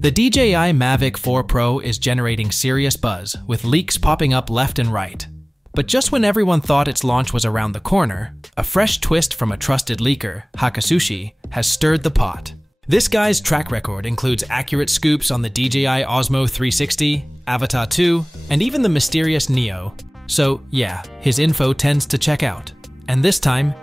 The DJI Mavic 4 Pro is generating serious buzz, with leaks popping up left and right. But just when everyone thought its launch was around the corner, a fresh twist from a trusted leaker, Hakasushi, has stirred the pot. This guy's track record includes accurate scoops on the DJI Osmo 360, Avata 2, and even the mysterious Neo. So yeah, his info tends to check out. And this time,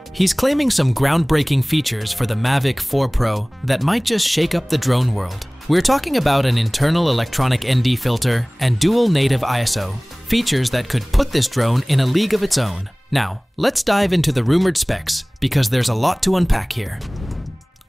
he's claiming some groundbreaking features for the Mavic 4 Pro that might just shake up the drone world. We're talking about an internal electronic ND filter and dual native ISO, features that could put this drone in a league of its own. Now, let's dive into the rumored specs, because there's a lot to unpack here.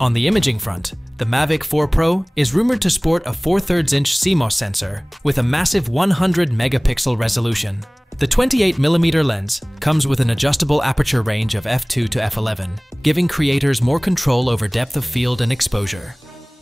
On the imaging front, the Mavic 4 Pro is rumored to sport a 4 3 inch CMOS sensor with a massive 100 megapixel resolution. The 28mm lens comes with an adjustable aperture range of f2 to f11, giving creators more control over depth of field and exposure.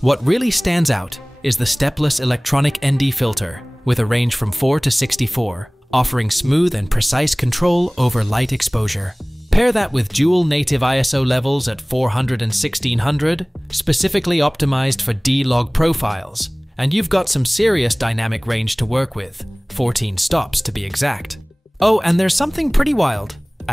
What really stands out is the stepless electronic ND filter with a range from 4 to 64, offering smooth and precise control over light exposure. Pair that with dual native ISO levels at 400 and 1600, specifically optimized for D-Log profiles, and you've got some serious dynamic range to work with, 14 stops to be exact. Oh, and there's something pretty wild, a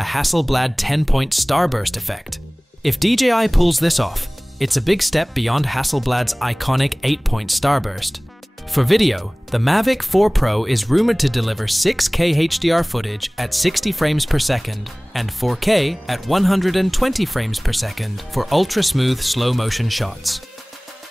Hasselblad 10-point starburst effect. If DJI pulls this off, it's a big step beyond Hasselblad's iconic 8-point starburst. For video, the Mavic 4 Pro is rumored to deliver 6K HDR footage at 60 frames per second and 4K at 120 frames per second for ultra-smooth slow-motion shots.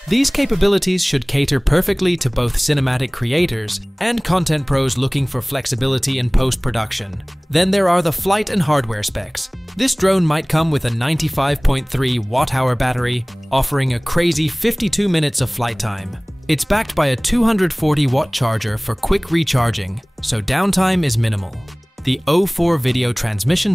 These capabilities should cater perfectly to both cinematic creators and content pros looking for flexibility in post-production. Then there are the flight and hardware specs. This drone might come with a 95.3 watt-hour battery, offering a crazy 52 minutes of flight time. It's backed by a 240 watt charger for quick recharging, so downtime is minimal. The O4 video transmission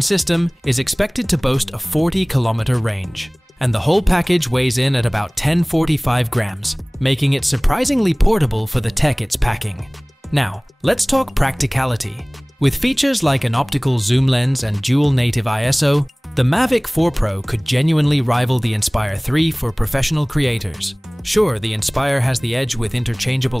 system is expected to boast a 40 kilometer range and the whole package weighs in at about 1045 grams, making it surprisingly portable for the tech it's packing. Now, let's talk practicality. With features like an optical zoom lens and dual native ISO, the Mavic 4 Pro could genuinely rival the Inspire 3 for professional creators. Sure, the Inspire has the edge with interchangeable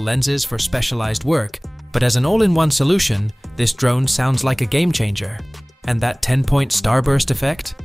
lenses for specialized work, but as an all-in-one solution, this drone sounds like a game changer. And that 10-point starburst effect?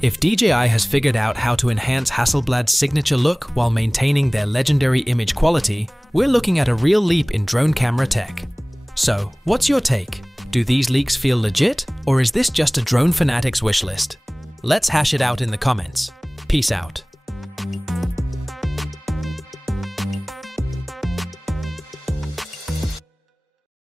If DJI has figured out how to enhance Hasselblad's signature look while maintaining their legendary image quality, we're looking at a real leap in drone camera tech. So, what's your take? Do these leaks feel legit, or is this just a drone fanatic's wishlist? Let's hash it out in the comments. Peace out.